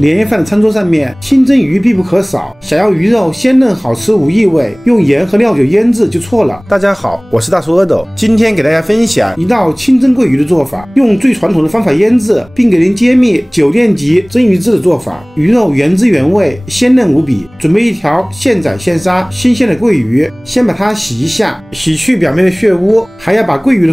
年夜饭的餐桌上面，清蒸鱼必不可少。想要鱼肉鲜嫩好吃无异味，用盐和料酒腌制就错了。大家好，我是大叔阿斗，今天给大家分享一道清蒸桂鱼的做法，用最传统的方法腌制，并给您揭秘酒店级蒸鱼汁的做法。鱼肉原汁原味，鲜嫩无比。准备一条现宰现杀新鲜的桂鱼，先把它洗一下，洗去表面的血污，还要把桂鱼的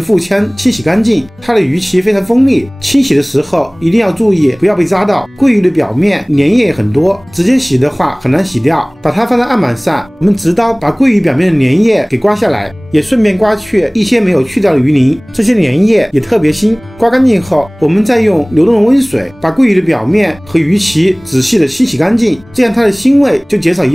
腹腔清洗干净。它的鱼鳍非常锋利，清洗的时候一定要注意，不要被扎到。桂鱼的表面粘液很多，直接洗的话很难洗掉。把它放在案板上，我们直刀把桂鱼表面的粘液给刮下来。也顺便刮去一些没有去掉的鱼鳞，这些粘液也特别腥。刮干净后，我们再用流动的温水把桂鱼的表面和鱼鳍仔细的清洗干净，这样它的腥味就减少一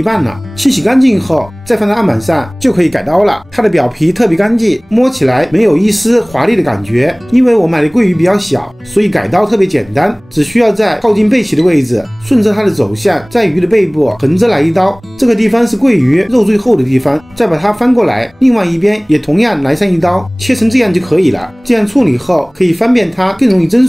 半了。清洗干净后，再放在案板上就可以改刀了。它的表皮特别干净，摸起来没有一丝滑腻的感觉。因为我买的桂鱼比较小，所以改刀特别简单，只需要在靠近背鳍的位置，顺着它的走向，在鱼的背部横着来一刀。这个地方是桂鱼肉最厚的地方，再把它翻过来，另外一边。也同样来上一刀，切成这样就可以了。这样处理后可以翻方便它更容易蒸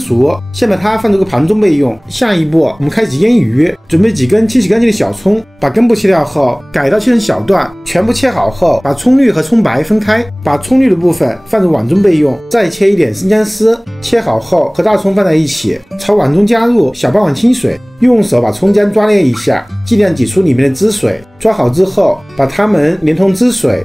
熟。先把它放入个盘中备用。下一步我们开始腌鱼，准备几根清洗干净的小葱，把根部切掉后改刀切成小段，全部切好后把葱绿和葱白分开，把葱绿的部分放入碗中备用。再切一点生姜丝，切好后和大葱放在一起，朝碗中加入小半碗清水。用手把葱姜抓捏一下，尽量挤出里面的汁水。抓好之后，把它们连同汁水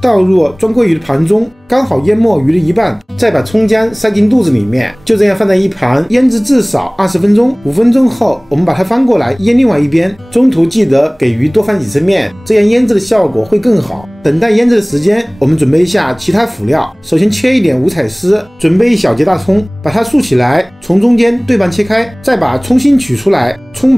倒入装桂鱼的盘中，刚好淹没鱼的一半。再把葱姜塞进肚子里面，就这样放在一旁腌制至少二十分钟。五分钟后，我们把它翻过来腌另外一边。中途记得给鱼多翻几次面，这样腌制的效果会更好。等待腌制的时间，我们准备一下其他辅料。首先切一点五彩丝，准备一小节大葱，把它竖起来，从中间对半切开，再把葱心取出来。葱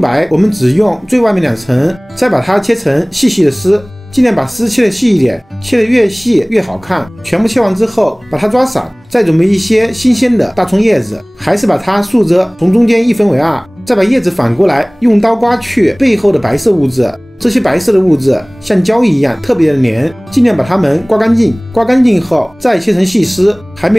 白我们只用最外面两层，再把它切成细细的丝。尽量把丝切的细一点，切的越细越好看。全部切完之后，把它抓散，再准备一些新鲜的大葱叶子，还是把它竖着从中间一分为二，再把叶子反过来，用刀刮去背后的白色物质。这些白色的物质像胶一样特别的黏，尽量把它们刮干净。刮干净后再切成细丝，还没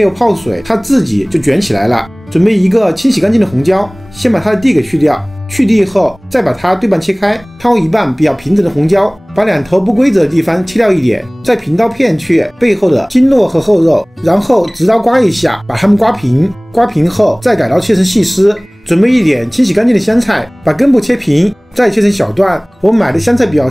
有泡水，它自己就卷起来了。准备一个清洗干净的红椒，先把它的蒂给去掉。去蒂后，再把它对半切开，掏一半比较平整的红椒，把两头不规则的地方切掉一点，再平刀片去背后的经络和后肉，然后直刀刮一下，把它们刮平。刮平后，再改刀切成细丝。准备一点清洗干净的香菜，把根部切平，再切成小段。我买的香菜比较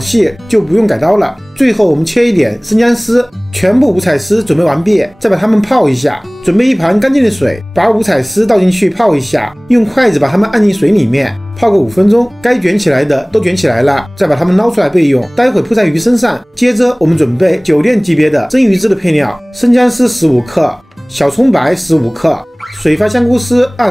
细，就不用改刀了。最后我们切一点生姜丝，全部五彩丝准备完毕，再把它们泡一下。准备一盘干净的水，把五彩丝倒进去泡一下，用筷子把它们按进水里面，泡个五分钟。该卷起来的都卷起来了，再把它们捞出来备用，待会铺在鱼身上。接着我们准备酒店级别的蒸鱼汁的配料：生姜丝十五克，小葱白十五克，水发香菇丝二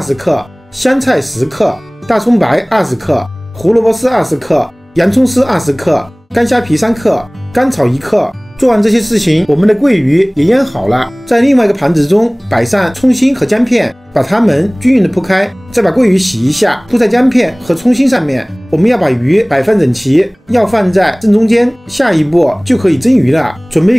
十克。香菜十克，大葱白二十克，胡萝卜丝二十克，洋葱丝二十克，干虾皮三克，甘草一克。做完这些事情，我们的桂鱼也腌好了，在另外一个盘子中摆上葱心和姜片，把它们均匀的铺开。再把桂鱼洗一下，铺在姜片和葱心上面。我们要把鱼摆放整齐，要放在正中间。下一步就可以蒸鱼了。准备一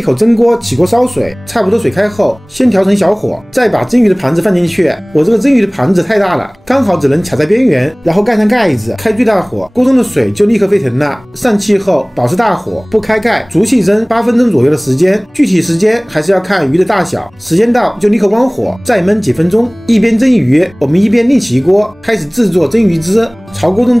口蒸锅，起锅烧水，差不多水开后，先调成小火，再把蒸鱼的盘子放进去。我这个蒸鱼的盘子太大了，刚好只能卡在边缘。然后盖上盖子，开最大火，锅中的水就立刻沸腾了。上气后保持大火，不开盖，足气蒸八分钟左右的时间。具体时间还是要看鱼的大小。时间到就立刻关火，再焖几分钟。一边蒸鱼，我们一边另起一。锅开始制作蒸鱼汁，朝锅中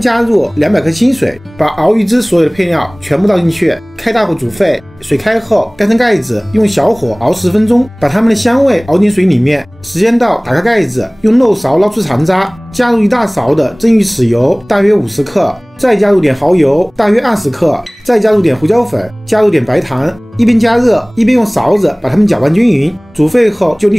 加入两百克清水，把熬鱼汁所所有的配料全部倒进去，开大火煮沸。水开后盖上盖子，用小火熬十分钟，把它们的香味熬进水里面。时间到，打开盖子，用漏勺捞出残渣，加入一大勺的蒸鱼豉油，大约五十克，再加入点蚝油，大约二十克，再加入点胡椒粉，加入点白糖。一边加热，一边用勺子把它们搅拌均匀。煮沸后就立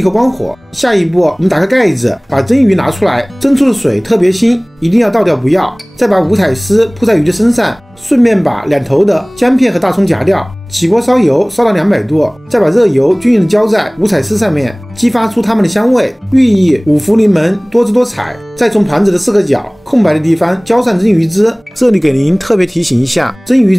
刻关火。下一步，我们打开盖子，把蒸鱼拿出来，蒸出的水特别腥，一定要倒掉不要。再把五彩丝铺在鱼的身上，顺便把两头的姜片和大葱夹掉。起锅烧油，烧到两百度，再把热油均匀的浇在五彩丝上面，激发出它们的香味，寓意五福临门，多姿多彩。再从盘子的四个角空白的地方浇上蒸鱼汁。这里给您特别提醒一下，蒸鱼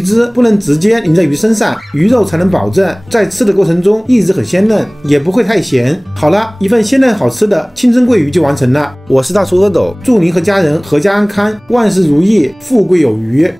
汁不能直接淋在鱼身上，鱼肉才能保证在吃的过程中一直很鲜嫩，也不会太咸。好了，一份鲜嫩好吃的清蒸桂鱼就完成了。我是大厨阿斗，祝您和家人阖家安康，万事如意，富贵有余。